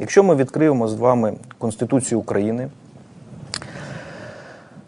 Якщо ми відкриємо з вами Конституцію України,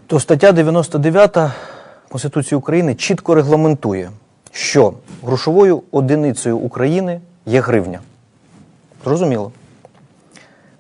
то стаття 99 Конституції України чітко регламентує, що грошовою одиницею України є гривня. Зрозуміло.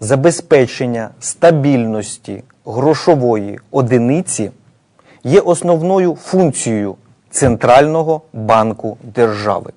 Забезпечення стабільності грошової одиниці є основною функцією Центрального банку держави,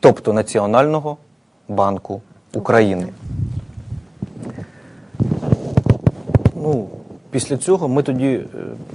тобто Національного банку України. Ну, після цього ми тоді е,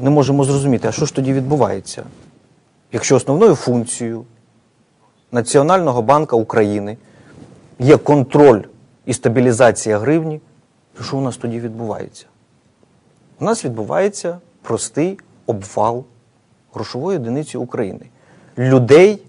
не можемо зрозуміти, а що ж тоді відбувається? Якщо основною функцією Національного банку України є контроль і стабілізація гривні, то що у нас тоді відбувається? У нас відбувається простий обвал грошової одиниці України. Людей,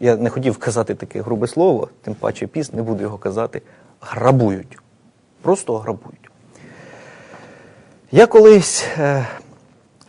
я не хотів казати таке грубе слово, тим паче піс, не буду його казати, грабують. Просто грабують. Я колись е,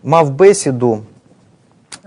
мав бесіду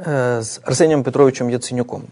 е, з Арсенієм Петровичем Яценюком.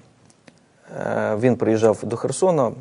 Е, він приїжджав до Херсона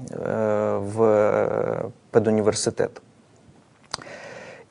в педуніверситет.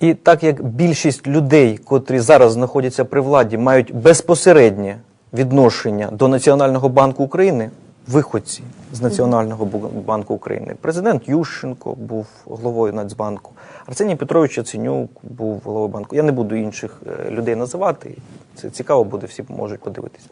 І так як більшість людей, котрі зараз знаходяться при владі, мають безпосереднє відношення до Національного банку України, виходці з Національного банку України, президент Ющенко був головою Нацбанку, Арсеній Петрович Яценюк був головою банку. Я не буду інших е, людей називати. Це цікаво буде, всі можуть подивитися.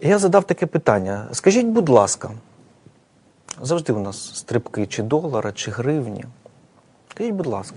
Я задав таке питання: скажіть, будь ласка, завжди у нас стрибки чи долара, чи гривні. Скажіть, будь ласка,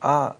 а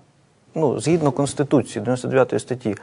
ну, згідно Конституції 99 статті,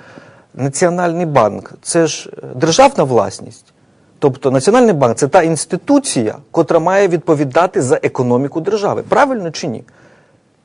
Національний банк це ж е, державна власність. Тобто Національний банк це та інституція, котра має відповідати за економіку держави. Правильно чи ні?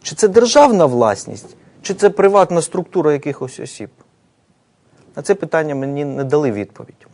Чи це державна власність, чи це приватна структура якихось осіб? На це питання мені не дали відповідь.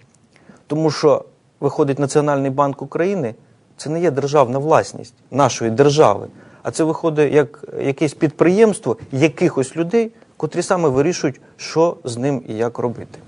Тому що, виходить, Національний банк України це не є державна власність нашої держави, а це виходить як якесь підприємство якихось людей, котрі саме вирішують, що з ним і як робити.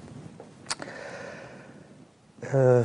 Е,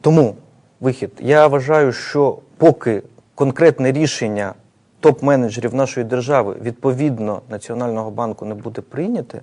тому вихід. Я вважаю, що поки конкретне рішення топ-менеджерів нашої держави відповідно Національного банку не буде прийняте,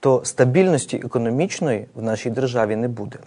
то стабільності економічної в нашій державі не буде.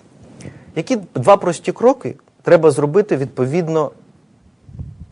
Які два прості кроки треба зробити відповідно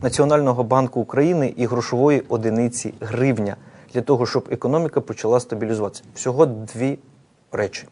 Національного банку України і грошової одиниці гривня для того, щоб економіка почала стабілізуватися? Всього дві речі: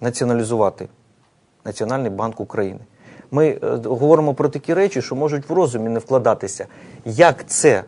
націоналізувати Національний банк України. Ми е, говоримо про такі речі, що можуть в розумі не вкладатися. Як це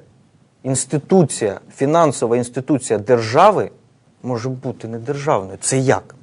інституція, фінансова інституція держави може бути не державною? Це як?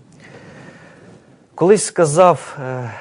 Колись сказав е,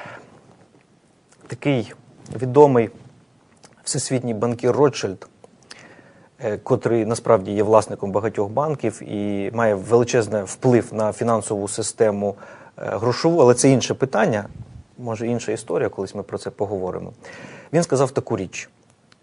такий відомий всесвітній банкір Ротшильд, е, котрий насправді є власником багатьох банків і має величезний вплив на фінансову систему грошову, але це інше питання, може інша історія, колись ми про це поговоримо. Він сказав таку річ: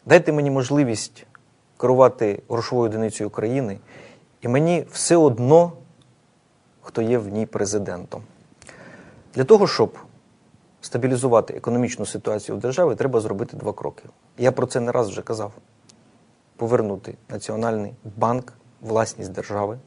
дайте мені можливість керувати грошовою одиницею країни, і мені все одно, хто є в ній президентом. Для того, щоб стабілізувати економічну ситуацію в державі, треба зробити два кроки. Я про це не раз вже казав: повернути Національний банк, власність держави.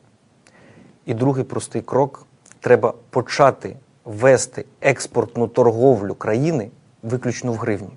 І другий простий крок треба почати вести експортну торговлю країни виключно в гривні.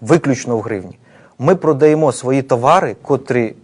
Виключно в гривні. Ми продаємо свої товари, котрі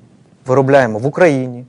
виробляємо в Україні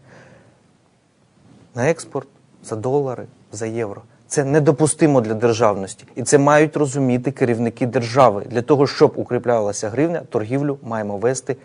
на експорт за долари, за євро. Це недопустимо для державності. І це мають розуміти керівники держави. Для того, щоб укріплялася гривня, торгівлю маємо вести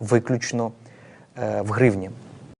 виключно е, в гривні.